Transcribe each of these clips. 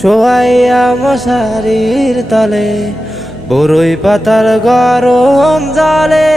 শোয়াইয়া মশারির তলে বড়ই পাতার গরম জলে।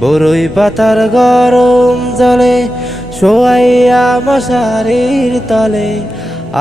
বড়ই পাতার গরম জলে শোয়াইয়া মশারির তলে,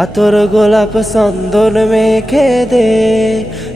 আতর গোলাপ চন্দন মেখে দে।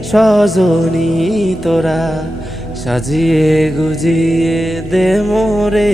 সজনী তোরা সাজিয়ে গুজিয়ে দে মোরে।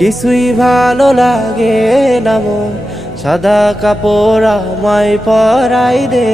কিছুই ভালো লাগে না মোর সাদা কাপড় আমায় পরাই দে।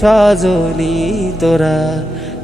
সজনী তোরা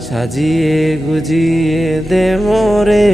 সাজিয়ে গুজিয়ে দে মোরে।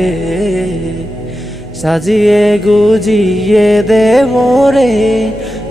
সাজিয়ে গুজিয়ে দে মোরে।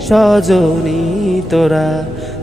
সজনী তোরা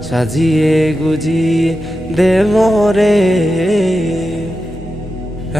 সাজিয়ে গুজিয়ে দে মোরে।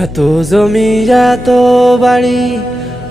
এত জমি, এত বাড়ি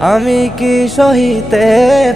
আমি কি সহিতে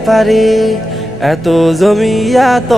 পারি? এত জমি, এত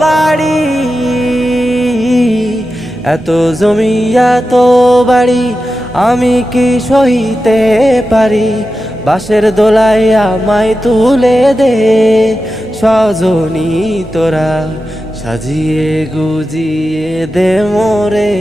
বাড়ি। এত জমি, এত বাড়ি। আমি কি সহিতে পারি? বাসের দোলায় আমায় তুলে দে। সজনী তোরা, সাজিয়ে গুজিয়ে দে মোরে।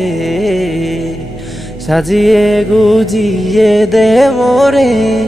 সাজিয়ে গুজিয়ে দে মোরে।